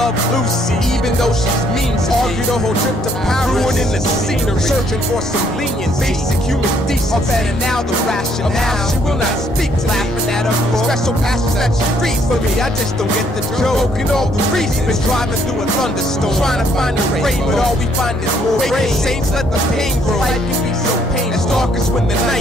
even though she's mean to Argue the whole trip to Paris, ruining the scenery, searching for some leniency, basic human decency. Or better now, the rationale. Now she will not speak to laughing at her for special passions that she reads for me. I just don't get the joke. And all the reason been driving through a thunderstorm, trying to find a rain, but all we find is more rain. Saints let the pain grow.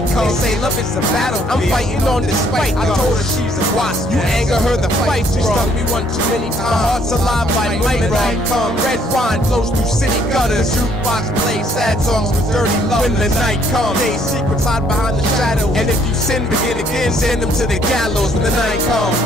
Comes. They say love is a battle. I'm fighting on this fight. I told her she's a wasp. You anger her, the fight. She stung me one too many times. My heart's alive by might. Night come. Red wine flows through city gutters. Jukebox plays sad songs with dirty love. When the night comes, they secrets hide behind the shadow. And if you sin, begin again. Send them to the gallows when the night comes.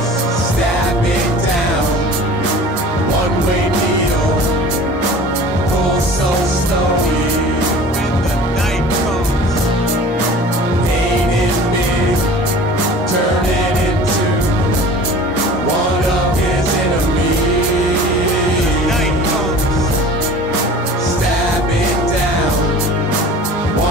Stab it down. One way needle. Pull so slowly.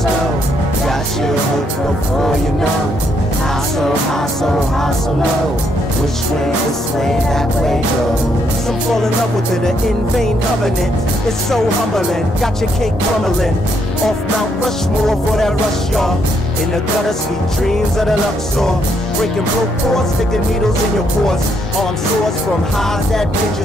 Slow. Got you hooked before you know. High so high, so high, so low. Which way, this way, that way goes. I'm falling in love with it, an in vain covenant. It's so humbling, got your cake crumbling. Off Mount Rushmore for that rush, y'all. In the gutter, sweet dreams of the Luxor. Breaking broke cords, sticking needles in your pores. Arm swords from highs that ninja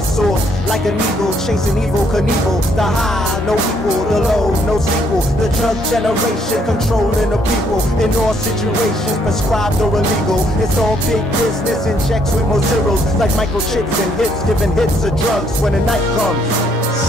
soar. Like an eagle chasing Evel Knievel. The high, no equal. The low, no sequel. The drug generation controlling the people. In all situations, prescribed or illegal. It's all big business checks with more zeros. Like microchips and hits, giving hits of drugs when the night comes.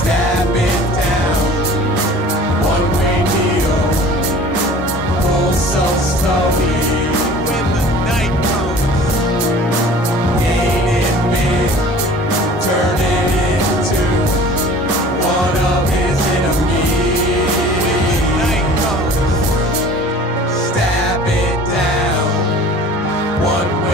Stab it down.